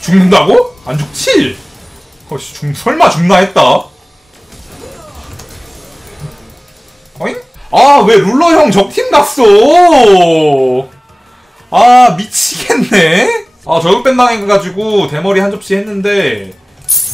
죽는다고? 안 죽지? 어씨 죽 설마 죽나 했다. 어잉? 아왜 룰러 형 적팀 갔어? 아 미치겠네. 아 저격 뺀당 해가지고 대머리 한 접시 했는데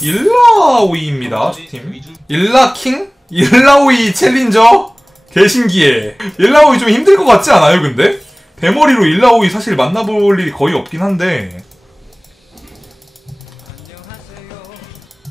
일라오이입니다 팀. 일라킹? 일라오이 챌린저? 개신기해. 일라오이 좀 힘들 것 같지 않아요 근데? 대머리로 일라오이 사실 만나볼 일이 거의 없긴 한데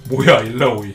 뭐야 일라오이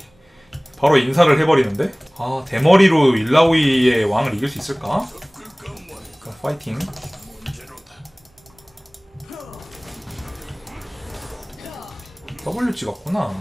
바로 인사를 해버리는데? 아 대머리로 일라오이의 왕을 이길 수 있을까? 자, 파이팅 W 찍었구나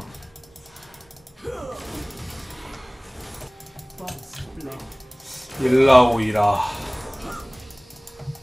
일라오이라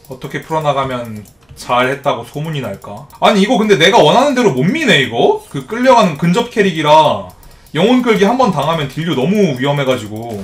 어떻게 풀어나가면 잘했다고 소문이 날까? 아니 이거 근데 내가 원하는 대로 못 미네 이거? 그 끌려가는 근접 캐릭이라 영혼 끌기 한 번 당하면 딜류 너무 위험해가지고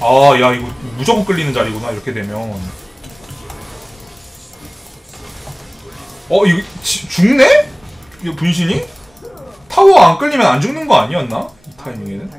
아 야 이거 무조건 끌리는 자리구나 이렇게 되면 어 이거 지- 죽네? 이거 분신이? 타워 안 끌리면 안 죽는 거 아니었나? 이 타이밍에는?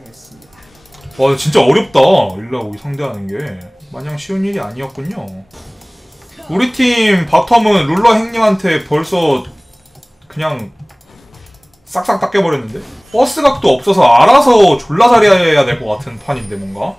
와 진짜 어렵다 일라오이 상대하는 게 마냥 쉬운 일이 아니었군요 우리 팀 bottom은 룰러 행님한테 벌써 그냥 싹싹 닦여버렸는데 버스 각도 없어서 알아서 졸라 잘해야 될 것 같은 판인데 뭔가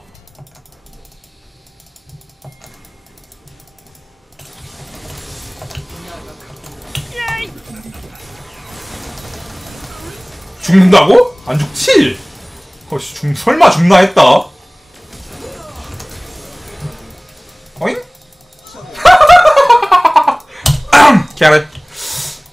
죽는다고? 안 죽지? 어씨 죽 설마 죽나 했다 캐럿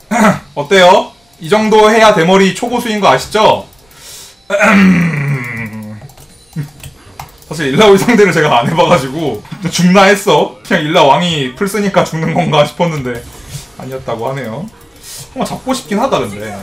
어때요? 이 정도 해야 대머리 초고수인 거 아시죠? 사실 일라오이 상대를 제가 안 해봐가지고 죽나 했어 그냥 일라 왕이 풀 쓰니까 죽는 건가 싶었는데 아니었다고 하네요 한번 잡고 싶긴 하다 근데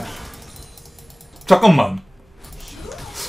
잠깐만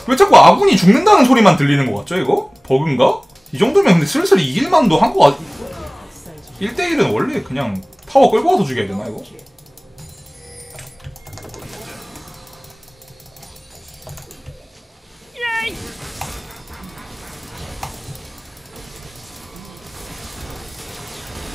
왜 자꾸 아군이 죽는다는 소리만 들리는 것 같죠 이거? 버그인가? 이 정도면 근데 슬슬 이길만도 한것 같... 1대1은 원래 그냥 타워 끌고 와서 죽여야 되나 이거?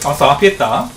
아싸 피했다.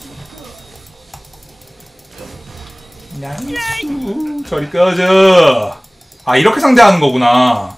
저리 꺼져. 아 이렇게 상대하는 거구나.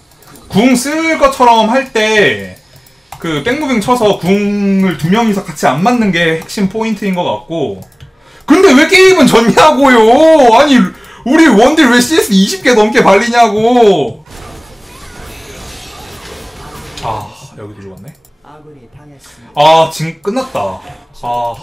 궁 쓸 것처럼 할 때 그 back moving 쳐서 궁을 두 명이서 같이 안 맞는 게 핵심 포인트인 것 같고. 근데 왜 게임은 졌냐고요? 아니 우리 원딜 왜 CS 20개 넘게 발리냐고. 아 여기도 죽었네. 아군이 당했습니다. 아 지금 끝났다. 아.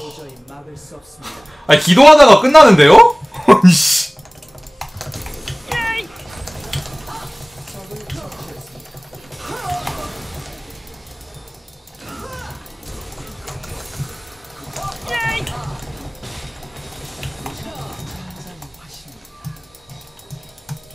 아니 기도하다가 끝나는데요?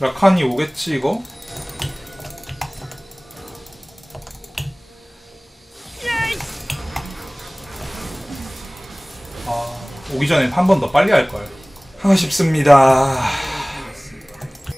라칸이 오겠지 이거? 아 오기 전에 한 번 더 빨리 할걸. 아쉽습니다.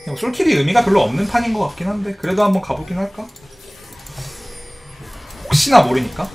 그냥 솔킬이 의미가 별로 없는 판인 것 같긴 한데 그래도 한번 가보긴 할까? 혹시나 모르니까?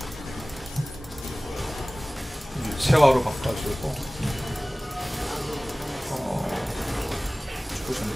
유채화로 바꿔주고. 어... 죽으셨네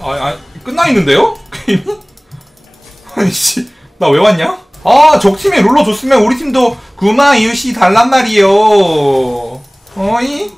아, 아 끝나 있는데요? 아이씨 나 왜 왔냐? 아 적팀에 룰러 줬으면 우리 팀도 구마 이웃이 달란 말이요 어이?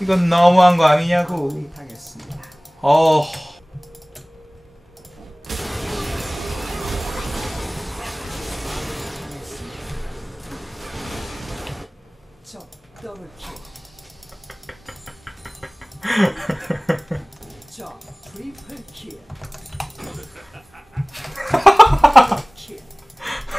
이건 너무한 거 아니냐고. 어...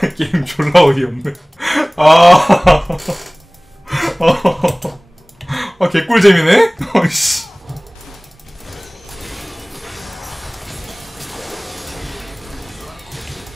게임 졸라 어이없네. 아... 아 개꿀잼이네? 어이씨.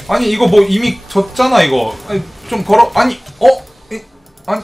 아니 이거 뭐 이미 졌잖아 이거. 아니 좀 걸어 아니 어? 이, 아니.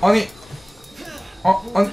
아니. 아 아니.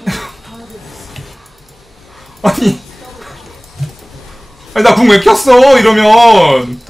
아니. 아니 나 궁 왜 켰어 이러면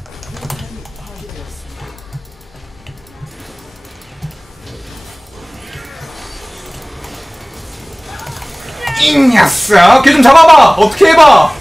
잉야싸 걔좀 잡아봐. 어떻게 해봐.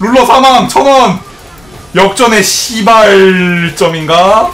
룰러 사망 천원. 역전의 시발점인가?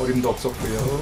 어림도 없었고요.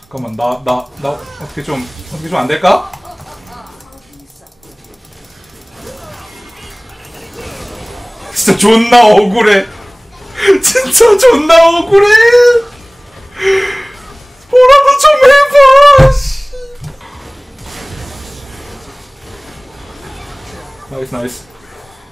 잠깐만 나 나 나 어떻게 좀 어떻게 좀 안 될까? 진짜 존나 억울해. 진짜 존나 억울해. 뭐라도 좀 해봐. 씨. nice nice.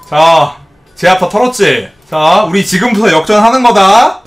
자, 제압 다 털었지. 자, 우리 지금부터 역전하는 거다.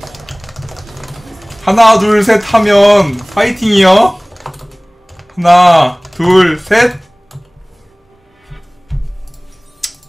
하나 둘 셋 하면 파이팅이요. 하나 둘 셋.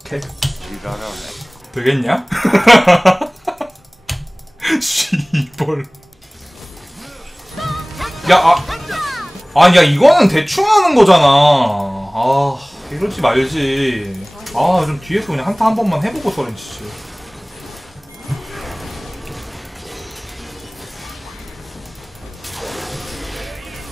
오케이. 되겠냐? 씨벌. 야, 아. 아니, 야, 이거는 대충 하는 거잖아. 아, 이러지 말지. 아, 좀 뒤에서 그냥 한타 한 번만 해보고 서렌치지.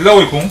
일라오이 궁.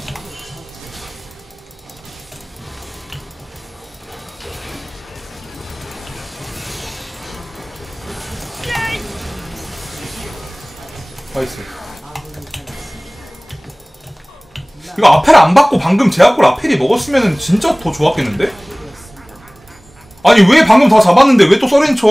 nice. 이거 아펠 안 받고 방금 제압골 아펠이 먹었으면 진짜 더 좋았겠는데? 아니 왜 방금 다 잡았는데 왜 또 서렌 쳐?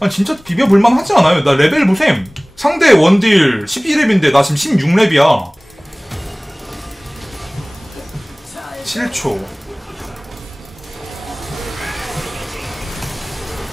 아니 진짜 비벼볼만 하지 않아요? 나 레벨 보셈 상대 원딜 12렙인데 나 지금 16렙이야 7초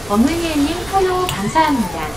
어물리엔님 follow 감사합니다.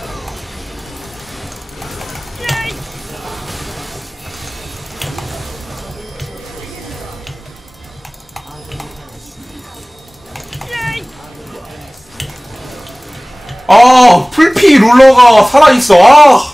아 풀피 룰러가 살아있어 아,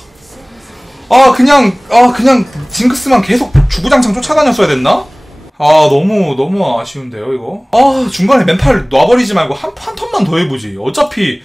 아 그냥 아 그냥 징크스만 계속 주구장창 쫓아다녔어야 됐나? 아 너무 너무 아쉬운데요 이거? 아 중간에 맨팔 놔버리지 말고 한, 한 턴만 더 해보지. 어차피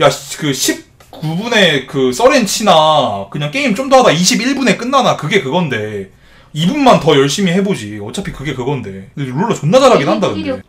야 그 19분에 그 서렌치나 그냥 게임 좀 더 하다 21분에 끝나나 그게 그건데. 2분만 더 열심히 해보지. 어차피 그게 그건데. 룰러 존나 잘하긴 한다 근데.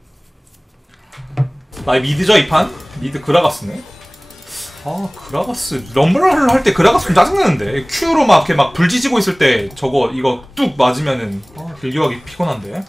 나 mid죠 이 판? mid 그라가스네 아 그라가스. 럼블을 할때 그라가스 좀 짜증나는데. Q로 막 이렇게 막 불지지고 있을 때 저거 이거 뚝 맞으면은 아 딜교하기 피곤한데.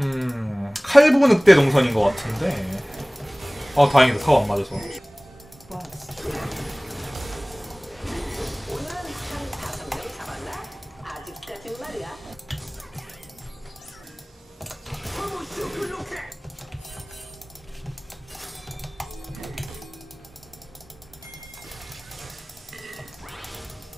음 칼부 늑대 동선인 것 같은데. 아 다행이다. 타워 안 맞아서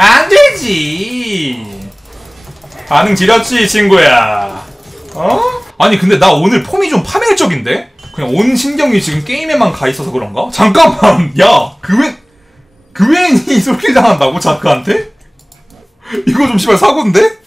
안 되지. 반응 지렸지, 친구야. 어? 아니, 근데 나 오늘 폼이 좀 파멸적인데? 그냥 온 신경이 지금 게임에만 가 있어서 그런가? 잠깐만, 야, 그웬, 그웬이 솔킬 당한다고, 자크한테? 이거 좀 씨발 사고인데?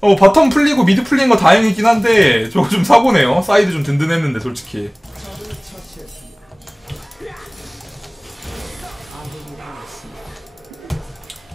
어, bottom 풀리고 mid 풀린 거 다행이긴 한데, 저거 좀 사고네요. 사이드 좀 든든했는데, 솔직히.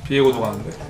비에고도 가는데.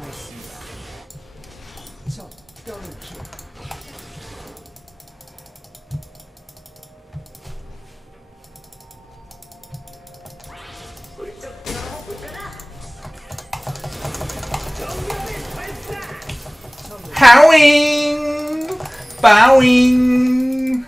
빠윙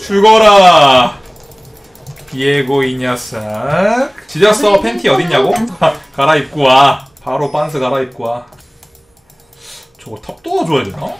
죽어라. 비에고 이 녀석. 지렸어. 팬티 어딨냐고? 갈아입고 와. 바로 빤스 갈아입고 와. 저거 탑 도와줘야 되나?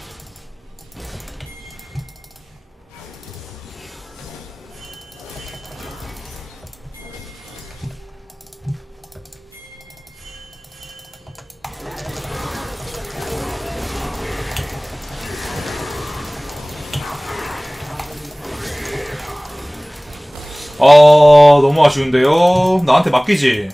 아 너무 아쉬운데요? 나한테 맡기지.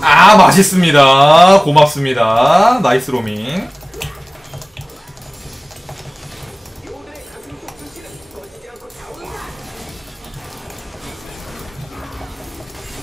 아 맛있습니다. 고맙습니다. 나이스 로밍.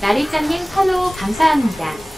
나리짱님 팔로우 감사합니다.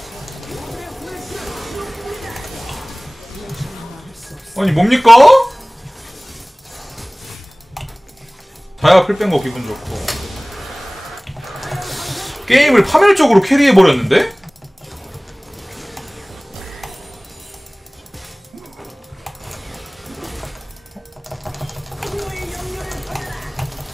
아니 뭡니까? 다이아 풀뺀거 기분 좋고. 게임을 파멸적으로 캐리해버렸는데?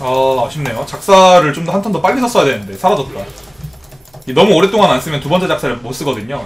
아 아쉽네요. 작사를 좀 더 한 턴 더 빨리 썼어야 되는데 사라졌다. 이 너무 오랫동안 안 쓰면 두 번째 작사를 못 쓰거든요.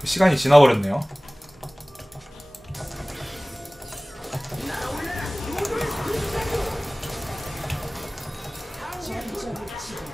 그 시간이 지나버렸네요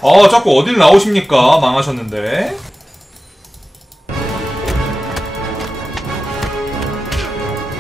아 자꾸 어딜 나오십니까? 망하셨는데.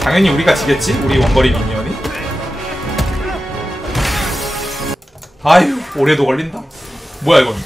당연히 우리가 지겠지? 우리 원거리 minion이? 아휴 올해도 걸린다. 뭐야 이건?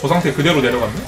저 상태 그대로 내려갔네?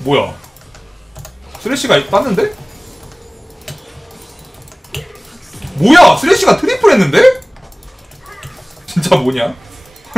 뭐야? 쓰레쉬가 땄는데? 뭐야? 쓰레쉬가 triple 했는데? 진짜 뭐냐?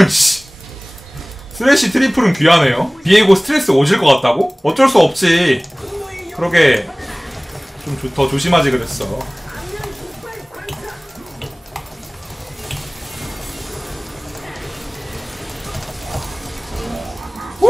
씨. 쓰레쉬 triple은 귀하네요. 비에고 스트레스 오질 것 같다고? 어쩔 수 없지. 그러게 좀 더 조심하지 그랬어. 우!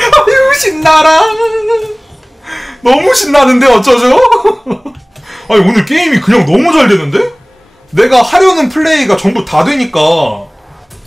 아유 신나라. 너무 신나는데 어쩌죠? 아니 오늘 게임이 그냥 너무 잘 되는데? 내가 하려는 플레이가 전부 다 되니까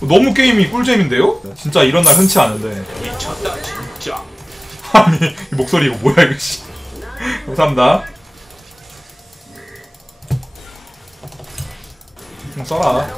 너무 게임이 꿀잼인데요? 진짜 이런 날 흔치 않은데. 미쳤다 진짜. 아니 이 목소리 이거 뭐야 이거 씨. 감사합니다. 형 써라.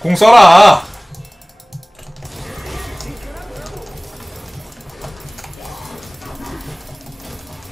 공 써라.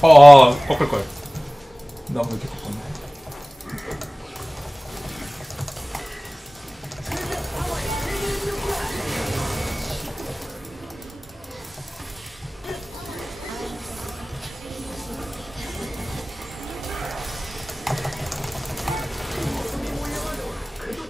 아, 아 꺾을 거 야 나무 이렇게 꺾었네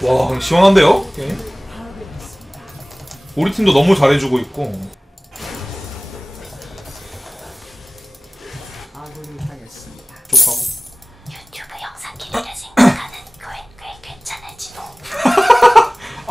와 시원한데요? 게임? 우리 팀도 너무 잘해주고 있고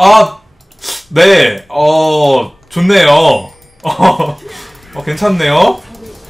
아, 네, 어, 좋네요. 어, 어, 괜찮네요.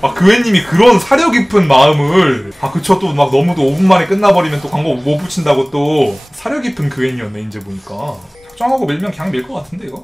아, 그웬님이 그런 사려 깊은 마음을. 아, 그쵸. 또 막 너무 도 5분 만에 끝나버리면 또 광고 못 붙인다고 또. 사려 깊은 그웬이었네, 이제 보니까. 작정하고 밀면 그냥 밀 것 같은데, 이거?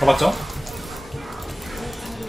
잡았죠?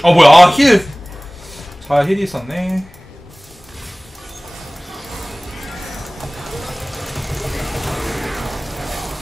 아, 뭐야. 아, heal. 자, heal이 있었네.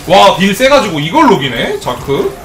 와, 딜 세가지고 이걸 녹이네? 자크?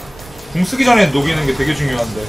궁 쓰기 전에 녹이는 게 되게 중요한데.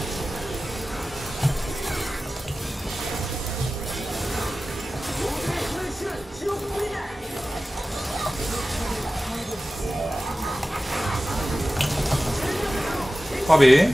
까비.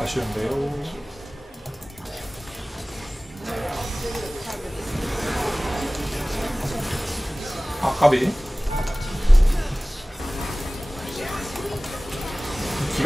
아쉬운데요. 아, 까비.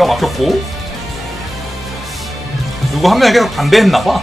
기가 막혔고 누구 한 명이 계속 반대했나봐.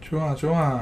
좋아, 좋아.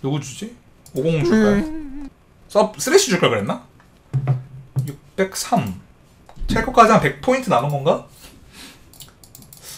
누구 주지? 500 줄까요? 서 쓰레쉬 줄걸 그랬나? 603. 첼코까지 한 100포인트 나눈 건가?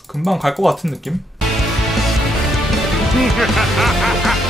금방 갈 것 같은 느낌?